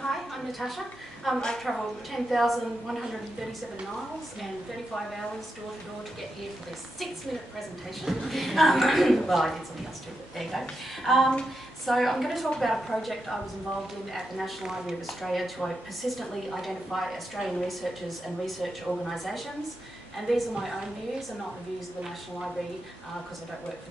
hi, I'm Natasha. Um, I've travelled 10,137 miles and 35 hours door to door to get here for this six minute presentation. Um, well, I did something else too, but there you go. Um, so I'm going to talk about a project I was involved in at the National Library of Australia to persistently identify Australian researchers and research organisations. And these are my own views and not the views of the National Library because uh, I don't work for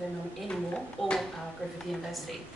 them anymore or uh, Griffith University.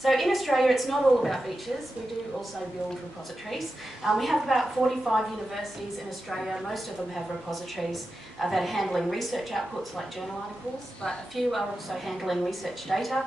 So in Australia, it's not all about beaches. We do also build repositories. Um, we have about 45 universities in Australia. Most of them have repositories uh, that are handling research outputs like journal articles, but a few are also handling research data.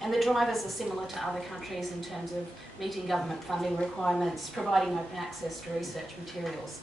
And the drivers are similar to other countries in terms of meeting government funding requirements, providing open access to research materials.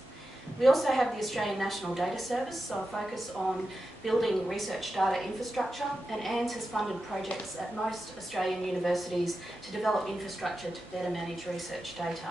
We also have the Australian National Data Service, so a focus on building research data infrastructure, and ANDS has funded projects at most Australian universities to develop infrastructure to better manage research data.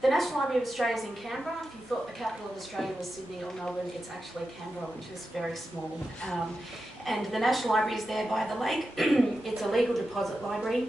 The National Library of Australia is in Canberra. If you thought the capital of Australia was Sydney or Melbourne, it's actually Canberra, which is very small. Um, and the National Library is there by the lake. it's a legal deposit library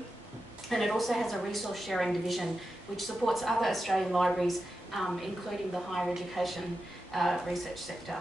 and it also has a resource sharing division which supports other Australian libraries, um, including the higher education uh, research sector.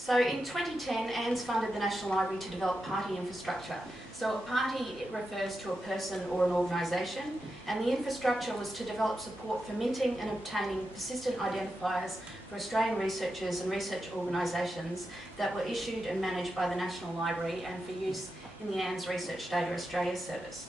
So in 2010, ANDS funded the National Library to develop party infrastructure. So a party refers to a person or an organisation, and the infrastructure was to develop support for minting and obtaining persistent identifiers for Australian researchers and research organisations that were issued and managed by the National Library and for use in the ANDS Research Data Australia service.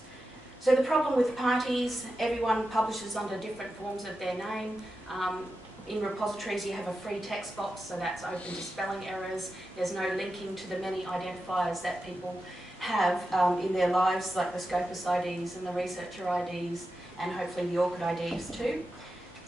So the problem with parties, everyone publishes under different forms of their name. Um, in repositories you have a free text box, so that's open to spelling errors. There's no linking to the many identifiers that people have um, in their lives, like the Scopus IDs and the researcher IDs, and hopefully the ORCID IDs too.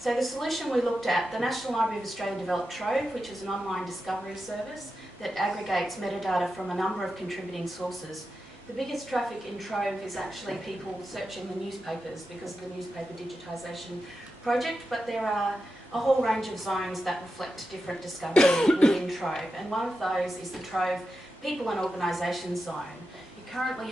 So the solution we looked at, the National Library of Australia developed Trove, which is an online discovery service that aggregates metadata from a number of contributing sources. The biggest traffic in Trove is actually people searching the newspapers because of the newspaper digitisation project, but there are a whole range of zones that reflect different discovery within Trove, and one of those is the Trove People and Organisations Zone. Currently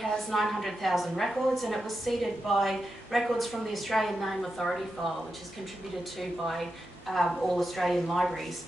has 900,000 records and it was seeded by records from the Australian Name Authority file, which is contributed to by um, all Australian libraries.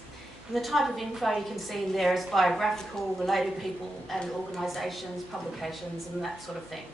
And the type of info you can see in there is biographical, related people and organisations, publications and that sort of thing.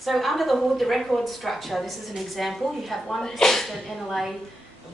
So under the hood, the record structure, this is an example. You have one persistent NLA,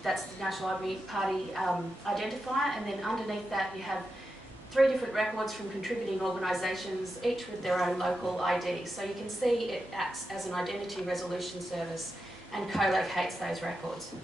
that's the National Library Party um, identifier, and then underneath that you have three different records from contributing organisations, each with their own local ID. So you can see it acts as an identity resolution service and co-locates those records.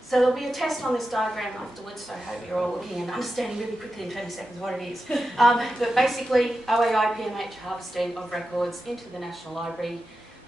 So there'll be a test on this diagram afterwards, so I hope you're all looking and understanding really quickly in 20 seconds what it is. Um, but basically, OAI PMH harvesting of records into the National Library,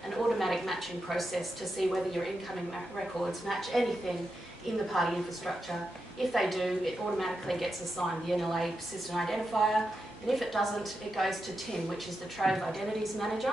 an automatic matching process to see whether your incoming records match anything in the party infrastructure. If they do, it automatically gets assigned the NLA persistent identifier, and if it doesn't, it goes to TIM, which is the Trove Identities Manager.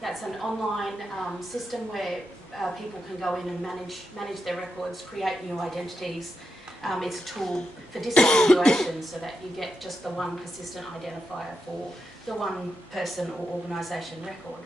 That's an online um, system where uh, people can go in and manage, manage their records, create new identities. Um, it's a tool for disambiguation so that you get just the one persistent identifier for the one person or organisation record.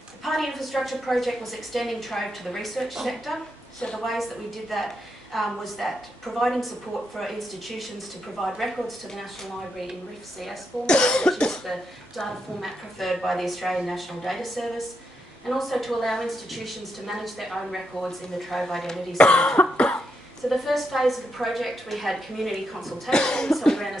The Party Infrastructure Project was extending Trove to the research sector. So the ways that we did that um, was that providing support for institutions to provide records to the National Library in RIF CS format, which is the data format preferred by the Australian National Data Service, and also to allow institutions to manage their own records in the Trove Identity Centre. So the first phase of the project, we had community consultation, so we ran a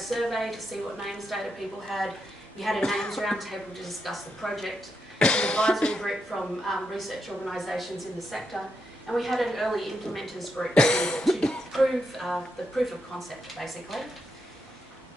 survey to see what names data people had. We had a names roundtable to discuss the project, an advisory group from um, research organisations in the sector, and we had an early implementers group to, to prove uh, the proof of concept, basically.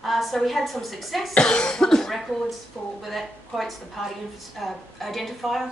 Uh, so we had some success. The records for where that quotes the party uh, identifier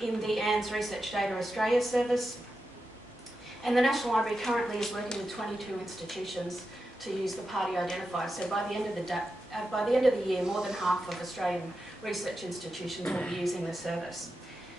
in the ANDS Research Data Australia service. And the National Library currently is working with 22 institutions to use the party identifier. So by the end of the, uh, by the, end of the year, more than half of Australian research institutions will be using the service.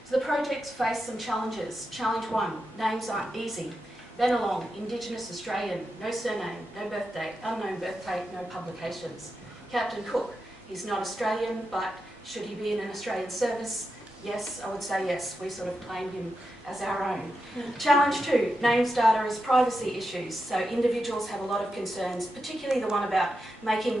So the projects face some challenges. Challenge one, names aren't easy. Bennelong, Indigenous Australian, no surname, no birth date, unknown birth date, no publications. Captain Cook, He's not Australian, but should he be in an Australian service? Yes, I would say yes. We sort of claim him as our own. Challenge two, names data is privacy issues. So individuals have a lot of concerns, particularly the one about making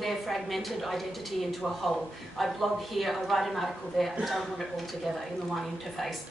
their fragmented identity into a whole. I blog here, I write an article there, I don't want it all together in the one interface.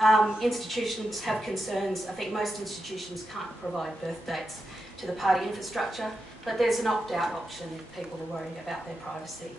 Um, institutions have concerns. I think most institutions can't provide birth dates to the party infrastructure, but there's an opt-out option if people are worried about their privacy.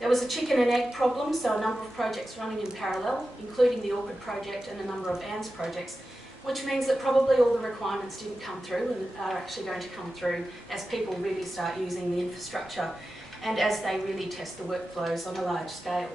There was a chicken and egg problem, so a number of projects running in parallel, including the ORCID project and a number of ANDS projects, which means that probably all the requirements didn't come through and are actually going to come through as people really start using the infrastructure and as they really test the workflows on a large scale.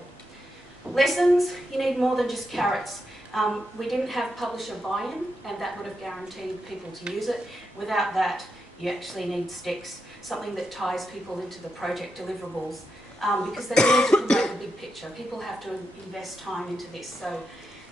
Lessons, you need more than just carrots. Um, we didn't have publisher buy-in and that would have guaranteed people to use it. Without that, you actually need sticks, something that ties people into the project deliverables um, because they need to promote the big picture. People have to invest time into this, so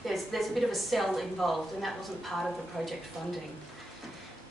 there's, there's a bit of a sell involved and that wasn't part of the project funding.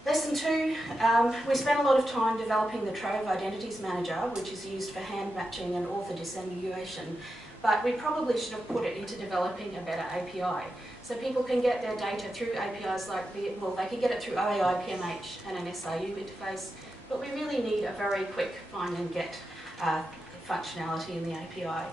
Lesson two, um, we spent a lot of time developing the Trove Identities Manager, which is used for hand matching and author disambiguation, but we probably should have put it into developing a better API. So people can get their data through APIs like, the, well, they can get it through OAI, PMH and an SIU interface, but we really need a very quick find and get uh, functionality in the API.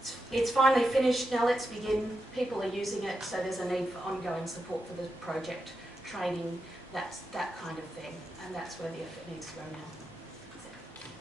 It's, it's finally finished, now let's begin. People are using it, so there's a need for ongoing support for the project, training, that's that kind of thing, and that's where the effort needs to go now.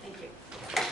Thank you.